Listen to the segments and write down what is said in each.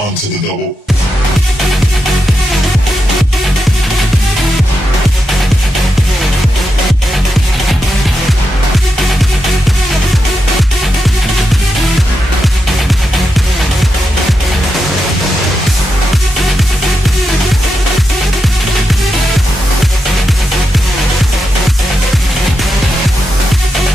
onto the double.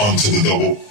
Onto the double.